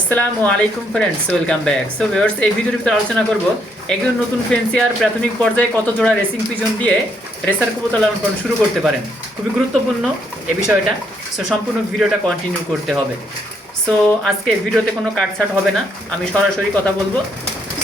আসসালামু আলাইকুম friends welcome back so viewers এই ভিডিওর ভিতরে আলোচনা করব একজন নতুন ফেন্সিয়ার প্রাথমিক পর্যায়ে কত জোড়া রেসিং পিজন দিয়ে রেসার কবুতর লালন শুরু করতে পারেন? খুবই গুরুত্বপূর্ণ এই বিষয়টা। সো সম্পূর্ণ ভিডিওটা কন্টিনিউ করতে হবে। সো আজকে ভিডিওতে কোনো কাটছাট হবে না। আমি সরাসরি কথা বলব।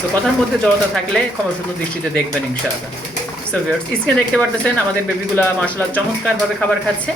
সো কথার মধ্যে জড়তা থাকলে ক্ষমসূত্র দৃষ্টিতে দেখবেন ইনশাআল্লাহ। সো ভিউয়ার্স স্ক্রিনে দেখতে পারতেছেন, আমাদের বেবিগুলা মার্শাল্লাহ চমৎকারভাবে খাবার খাচ্ছে।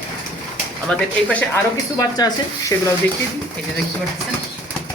আমাদের এই পাশে আরও কিছু বাচ্চা আছে, সেগুলোও দেখিয়ে দিই। এই যে দেখতে পাচ্ছেন।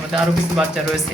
আমাদের আরও কিছু বাচ্চা রয়েছে।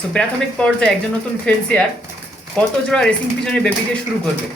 সো প্রাথমিক পর্যায়ে একজন নতুন ফেন্সিয়ার কত জোড়া রেসিং পিজনে বেবি দিয়ে শুরু করবে?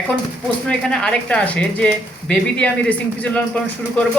এখন প্রশ্ন এখানে আরেকটা আসে যে বেবি দিয়ে আমি রেসিং পিজন লালন পালন শুরু করব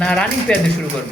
না রানিং পেয়ার দিয়ে শুরু করব?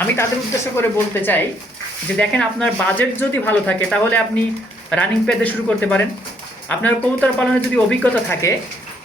আমি তাদের উদ্দেশ্য করে বলতে চাই যে, দেখেন আপনার বাজেট যদি ভালো থাকে, তাহলে আপনি রানিং পেয়ার দিয়ে শুরু করতে পারেন। আপনার কবুতর পালনের যদি অভিজ্ঞতা থাকে,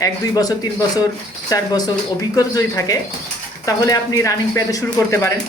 এক, দুই বছর, তিন বছর, চার বছর অভিজ্ঞতা যদি থাকে, তাহলে আপনি রানিং পেয়ার দিয়ে শুরু করতে পারেন।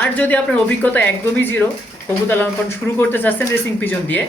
আর যদি আপনার অভিজ্ঞতা একদমই জিরো কবুতর লালন পালন শুরু করতে চাচ্ছেন রেসিং পিজন দিয়ে,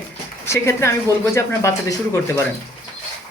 সেক্ষেত্রে আমি বলব যে আপনার বাচ্চাদের শুরু করতে পারেন।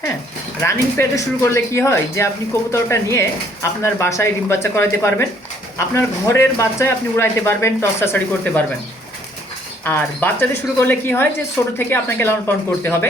হ্যাঁ রানিং প্যাডে শুরু করলে কি হয় যে আপনি কবুতরটা নিয়ে আপনার বাসায় ডিম বাচ্চা করাতে পারবেন, আপনার ঘরের বাচ্চায় আপনি উড়াইতে পারবেন টসটাছাড়ি করতে পারবেন। আর বাচ্চাদের শুরু করলে কি হয় যে ছোটো থেকে আপনাকে লালন পালন করতে হবে।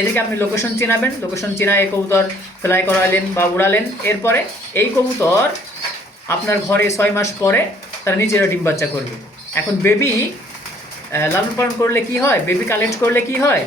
এদিকে আপনি লোকেশন চেনাবেন লোকেশন চেনায় কবুতর ফ্লাই করালেন বা উড়ালেন। এরপরে এই কবুতর আপনার ঘরে ছয় মাস পরে তারা নিজেরা ডিম বাচ্চা করবে। এখন বেবি লালন পালন করলে কি হয়? বেবি কালেক্ট করলে কি হয়?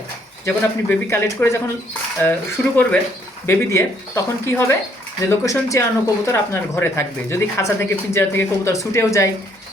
যখন আপনি বেবি কালেক্ট করে যখন শুরু করবেন বেবি দিয়ে, তখন কি হবে? যে লোকেশন চেনানো কবুতর আপনার ঘরে থাকবে। যদি খাঁচা থেকে, পিঞ্জারা থেকে কবুতর ছুটেও যায়,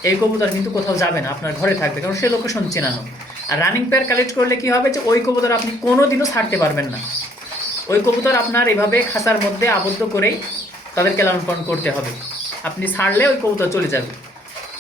এই কবুতর কিন্তু কোথাও যাবে না, আপনার ঘরে থাকবে, কারণ সে লোকেশন চেনানো আর রানিং পেয়ার কালেক্ট করলে কি হবে? যে ওই কবুতর আপনি কোনো দিনও ছাড়তে পারবেন না। ওই কবুতর আপনার এভাবে খাঁচার মধ্যে আবদ্ধ করেই তাদেরকে লালন পালন করতে হবে। আপনি ছাড়লে ওই কবুতর চলে যাবে।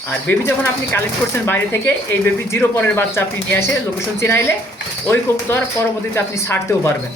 আর বেবি যখন আপনি কালেক্ট করছেন বাইরে থেকে, এই বেবি জিরো পরের বাচ্চা আপনি নিয়ে আসে লোকেশন চেনাইলে ওই কবুতর পরবর্তীতে আপনি ছাড়তেও পারবেন।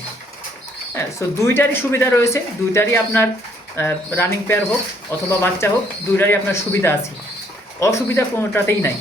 হ্যাঁ সো দুইটারই সুবিধা রয়েছে। দুইটারই আপনার রানিং পেয়ার হোক অথবা বাচ্চা হোক, দুইটারই আপনার সুবিধা আছে। অসুবিধা কোনোটাতেই নাই।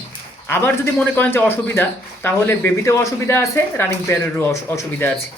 আবার যদি মনে করেন যে অসুবিধা, তাহলে বেবিতেও অসুবিধা আছে রানিং পেয়ারেরও অস- অসুবিধা আছে।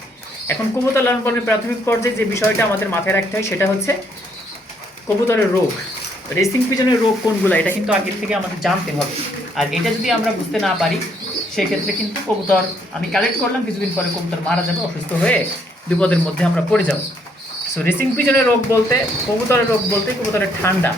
এখন কবুতর লালন পালনের প্রাথমিক পর্যায়ে যে বিষয়টা আমাদের মাথায় রাখতে হয়, সেটা হচ্ছে কবুতরের রোগ। রেসিং পিজনের রোগ কোনগুলো, এটা কিন্তু আগের থেকে আমাদের জানতে হবে। আর এটা যদি আমরা বুঝতে না পারি, সেক্ষেত্রে কিন্তু কবুতর, আমি কালেক্ট করলাম, কিছুদিন পরে কবুতর মারা যাবে, অসুস্থ হয়ে বিপদের মধ্যে আমরা পড়ে যাব। সো রেসিং পিজনের রোগ বলতে, কবুতরের রোগ বলতে কবুতরের ঠান্ডা।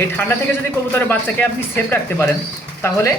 এই ঠান্ডা থেকে যদি কবুতরের বাচ্চাকে আপনি সেফ রাখতে পারেন, তাহলে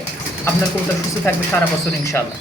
আপনার কবুতর সুস্থ থাকবে সারা বছর ইনশাল্লাহ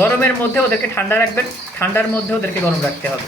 গরমের মধ্যে ওদেরকে ঠান্ডা রাখবেন, ঠান্ডার মধ্যে ওদেরকে গরম রাখতে হবে।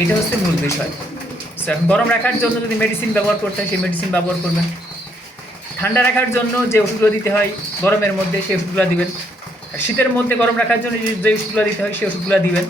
এইটা হচ্ছে মূল বিষয়। এখন গরম রাখার জন্য যদি মেডিসিন ব্যবহার করতে হয়, সেই মেডিসিন ব্যবহার করবেন। ঠান্ডা রাখার জন্য যে ওষুধগুলো দিতে হয়, গরমের মধ্যে সেই ওষুধগুলো দিবেন। আর শীতের মধ্যে গরম রাখার জন্য যে- যে ওষুধগুলো দিতে হয়, সেই ওষুধগুলো দিবেন।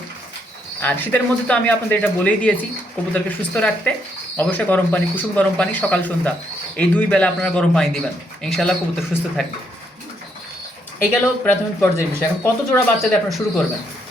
আর শীতের মধ্যে তো আমি আপনাদের এটা বলেই দিয়েছি, কবুতরকে সুস্থ রাখতে। অবশ্যই গরম পানি, কুসুম গরম পানি সকাল, সন্ধ্যা। এই দুই বেলা আপনারা গরম পানি দিবেন। ইনশাল্লাহ কবুতর সুস্থ থাকবে। এই গেল প্রাথমিক পর্যায়ের বিষয়। এখন কত জোড়া বাচ্চাদের আপনারা শুরু করবেন?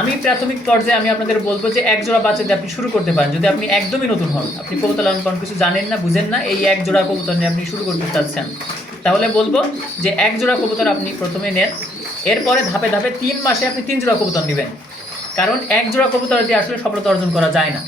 আমি প্রাথমিক পর্যায়ে আমি আপনাদের বলব যে এক জোড়া বাচ্চা দিয়ে আপনি শুরু করতে পারেন। যদি আপনি একদমই নতুন হন, আপনি কবুতর লালন পালন কিছু জানেন না, বুঝেন না, এই এক জোড়া কবুতর নিয়ে আপনি শুরু করতে চাচ্ছেন। তাহলে বলব যে এক জোড়া কবুতর আপনি প্রথমে নেন, এরপরে ধাপে ধাপে তিন মাসে আপনি তিন জোড়া কবুতর নেবেন। কারণ এক জোড়া কবুতর দিয়ে আসলে সফলতা অর্জন করা যায় না।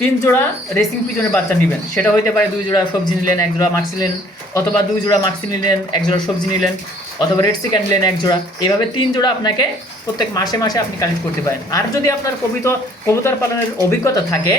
তিন জোড়া রেসিং পিজনের বাচ্চা নেবেন, সেটা হইতে পারে দুই জোড়া সবজি নিলেন, এক জোড়া মাক্সি নিলেন, অথবা দুই জোড়া মাক্সি নিলেন, এক জোড়া সবজি নিলেন। অথবা রেড চিকেন নিলেন এক জোড়া। এভাবে তিন জোড়া আপনাকে প্রত্যেক মাসে মাসে আপনি কালেক্ট করতে পারেন। আর যদি আপনার কবিতা, কবুতর পালনের অভিজ্ঞতা থাকে,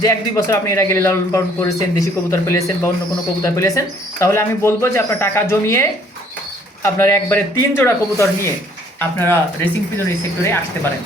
যে এক দুই বছর আপনি এর আগে লালন পালন করেছেন, দেশি কবুতর পেলেছেন বা অন্য কোনো কবুতর পেলেছেন, তাহলে আমি বলব যে আপনার টাকা জমিয়ে আপনারা একবারে তিন জোড়া কবুতর নিয়ে আপনারা রেসিং পিজন এই সেক্টরে আসতে পারেন।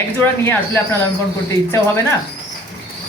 এক জোড়া নিয়ে আসলে আপনার লালন পালন করতে ইচ্ছাও হবে না,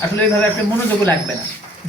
আসলে ওইভাবে আপনার মনোযোগও লাগবে না।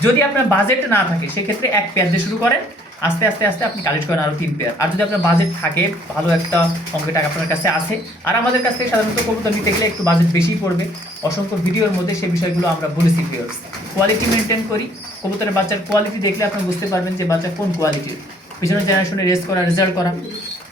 যদি আপনার বাজেট না থাকে, সেক্ষেত্রে এক পেয়ার দিয়ে শুরু করেন আস্তে আস্তে আস্তে আপনি কালেক্ট করেন আরও তিন পেয়ার আর যদি আপনার বাজেট থাকে, ভালো একটা অঙ্কের টাকা আপনার কাছে আছে। আর আমাদের কাছ থেকে সাধারণত কবুতর নিতে গেলে একটু বাজেট বেশিই পড়বে। অসংখ্য ভিডিওর মধ্যে সেই বিষয়গুলো আমরা বলেছি ভিউয়ার্স কোয়ালিটি মেনটেন করি। কবুতরের বাচ্চার কোয়ালিটি দেখলে আপনি বুঝতে পারবেন যে বাচ্চা কোন কোয়ালিটির পিছনের জেনারেশনে রেস করা রেজাল্ট করা।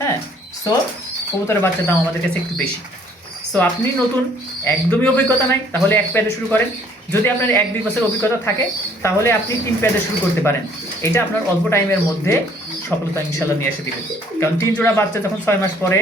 হ্যাঁ? সো কবুতরের বাচ্চার দাম আমাদের কাছে একটু বেশি। সো আপনি নতুন, একদমই অভিজ্ঞতা নাই, তাহলে এক প্যাডে শুরু করেন। যদি আপনার এক দুই বছর অভিজ্ঞতা থাকে, তাহলে আপনি তিন প্যাডে শুরু করতে পারেন। এটা আপনার অল্প টাইমের মধ্যে সফলতা ইনশাল্লাহ নিয়ে এসে দিবে। কারণ তিন জোড়া বাচ্চা যখন ছয় মাস পরে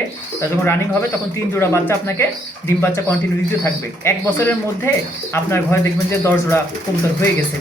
যখন রানিং হবে, তখন তিন জোড়া বাচ্চা আপনাকে ডিম বাচ্চা কন্টিনিউ দিতে থাকবে। এক বছরের মধ্যে আপনার ঘরে দেখবেন যে দশ জোড়া কবুতর হয়ে গেছে।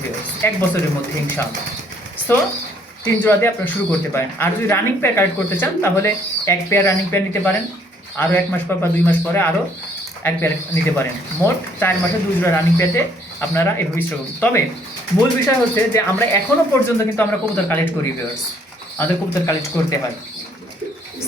এক বছরের মধ্যে ইনশাআল্লাহ। সো তিন জোড়া দিয়ে আপনারা শুরু করতে পারেন। আর যদি রানিং পেয়ার কালেক্ট করতে চান, তাহলে এক পেয়ার রানিং পেয়ার নিতে পারেন। আরও এক মাস পর বা দুই মাস পরে আরও এক পেয়ার নিতে পারেন। মোট চার মাসে দুই জোড়া রানিং পেতে আপনারা এভাবে স্টোর করুন তবে মূল বিষয় হচ্ছে যে আমরা এখনও পর্যন্ত কিন্তু আমরা কবুতর কালেক্ট করি ভিউয়ার্স আমাদের কবুতর কালেক্ট করতে হয়।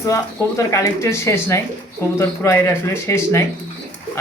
তো কবুতর কালেক্টের শেষ নাই। কবুতর ক্রয়ের আসলে শেষ নাই।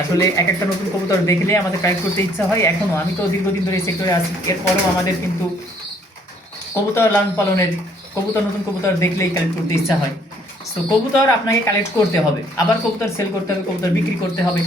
আসলে এক একটা নতুন কবুতর দেখলে আমাদের কালেক্ট করতে ইচ্ছা হয়। এখনও আমি তো দীর্ঘদিন ধরে এই সেক্টরে আছি। এরপরেও আমাদের কিন্তু কবুতর লালন পালনের কবুতর নতুন কবুতর দেখলেই কালেক্ট করতে ইচ্ছা হয়। তো কবুতর আপনাকে কালেক্ট করতে হবে। আবার কবুতর সেল করতে হবে, কবুতর বিক্রি করতে হবে।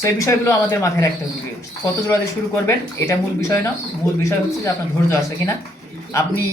তো এই বিষয়গুলো আমাদের মাথায় রাখতে হবে কত জোড়াতে শুরু করবেন, এটা মূল বিষয় না। মূল বিষয় হচ্ছে যে আপনার ধৈর্য আছে কিনা। আপনি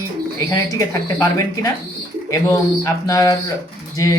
এখানে টিকে থাকতে পারবেন কিনা। এবং আপনার যে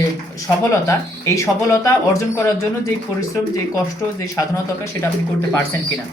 সফলতা, এই সফলতা অর্জন করার জন্য যে পরিশ্রম, যে কষ্ট, যে সাধনা দরকার, সেটা আপনি করতে পারছেন কিনা।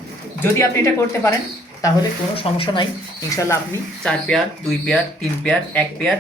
যদি আপনি এটা করতে পারেন তাহলে কোনো সমস্যা নাই। ইনশাল্লাহ আপনি চার পেয়ার, দুই পেয়ার, তিন পেয়ার, এক পেয়ার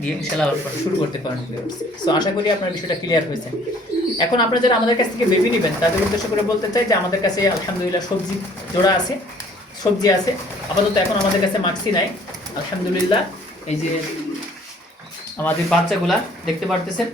দিয়ে ইনশাল্লাহ লালন শুরু করতে পারেন। সো আশা করি আপনার বিষয়টা ক্লিয়ার হয়েছে। এখন আপনারা যারা আমাদের কাছ থেকে বেবি নেবেন, তাদের উদ্দেশ্য করে বলতে চাই যে আমাদের কাছে আলহামদুলিল্লাহ সবজি জোড়া আছে, সবজি আছে। আপাতত এখন আমাদের কাছে মাক্সি নাই। আলহামদুলিল্লাহ, এই যে আমাদের বাচ্চাগুলা দেখতে পারতেছেন।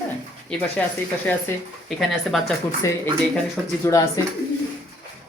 হ্যাঁ এই পাশে আছে, এই পাশে আছে, এখানে আছে বাচ্চা ফুটছে, এই যে এখানে সবজি জোড়া আছে।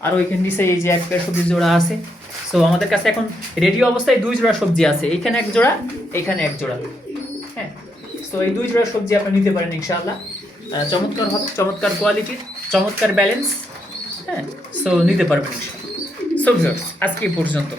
আর ওইখানে নিচে এই যে এক পেয়ার সবজি জোড়া আছে। সো আমাদের কাছে এখন রেডি অবস্থায় দুই জোড়া সবজি আছে। এইখানে এক জোড়া এইখানে এক জোড়া। হ্যাঁ? তো এই দুই জোড়া সবজি আপনি নিতে পারেন ইনশাআল্লাহ। চমৎকার হবে, চমৎকার কোয়ালিটির চমৎকার ব্যালেন্স হ্যাঁ? সো নিতে পারবেন সো ভিউয়ার্স আজকে পর্যন্ত।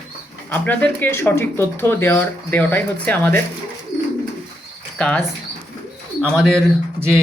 আপনাদেরকে সঠিক তথ্য দেওয়ার, দেওয়াটাই হচ্ছে আমাদের কাজ। আমাদের যে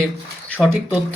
সঠিক তথ্য,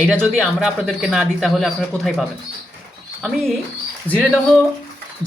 এইটা যদি আমরা আপনাদেরকে না দিই, তাহলে আপনারা কোথায় পাবেন? আমি ঝিনাইদহ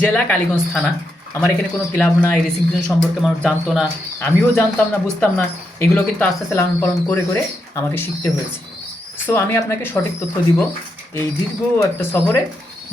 জেলা কালীগঞ্জ থানা। আমার এখানে কোনো ক্লাব না এই রেসিং পিজন সম্পর্কে মানুষ জানতো না, আমিও জানতাম না, বুঝতাম না। এগুলো কিন্তু আস্তে আস্তে লালন পালন করে করে আমাকে শিখতে হয়েছে। সো আমি আপনাকে সঠিক তথ্য দিব। এই দীর্ঘ একটা সফরে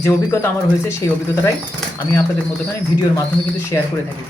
যে অভিজ্ঞতা আমার হয়েছে, সেই অভিজ্ঞতাটাই আমি আপনাদের মধ্যখানে ভিডিওর মাধ্যমে কিন্তু শেয়ার করে থাকি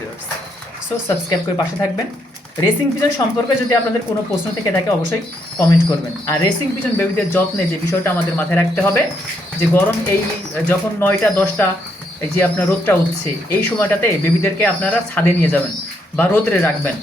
সো সাবস্ক্রাইব করে পাশে থাকবেন। রেসিং পিজন সম্পর্কে যদি আপনাদের কোনো প্রশ্ন থেকে থাকে, অবশ্যই কমেন্ট করবেন। আর রেসিং পিজন বেবিদের যত্নে যে বিষয়টা আমাদের মাথায় রাখতে হবে, যে গরম এই, যখন নয়টা, দশটা, এই যে আপনার রোদটা উঠছে, এই সময়টাতে বেবিদেরকে আপনারা ছাদে নিয়ে যাবেন বা রোদ্রে রাখবেন।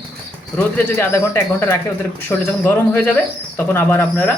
রোদ্রে যদি আধা ঘণ্টা, এক ঘণ্টা রাখে, ওদের শরীরে যখন গরম হয়ে যাবে, তখন আবার আপনারা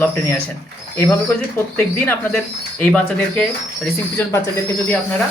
লফটে নিয়ে আসেন। এইভাবে করে যদি প্রত্যেক দিন আপনাদের এই বাচ্চাদেরকে রেসিং পিজন বাচ্চাদেরকে যদি আপনারা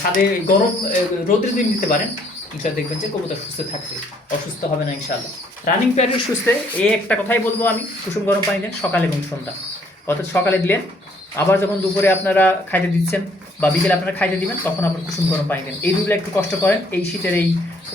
ছাদে গরম রোদ্রে দিন দিতে পারেন ইনশাল্লাহ দেখবেন যে কবুতর সুস্থ থাকবে, অসুস্থ হবে না ইনশাল্লাহ রানিং প্যারের সুস্থে এই একটা কথাই বলব আমি, কুসুম গরম পানি দেন সকালে এবং সন্ধ্যা। অর্থাৎ সকালে দিলেন, আবার যখন দুপুরে আপনারা খাইতে দিচ্ছেন বা বিকেলে আপনারা খাইতে দিবেন, তখন আপনার কুসুম গরম পানি দেন এই দুগুলো একটু কষ্ট করেন, এই শীতের এই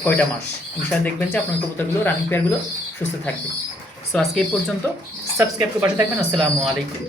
কয়টা মাস। ইনশাল্লাহ দেখবেন যে আপনার কবুতরগুলো রানিং পেয়ারগুলো সুস্থ থাকবে। সো আজকে এই পর্যন্ত সাবস্ক্রাইব করে পাশে থাকবেন। আসসালামু আলাইকুম।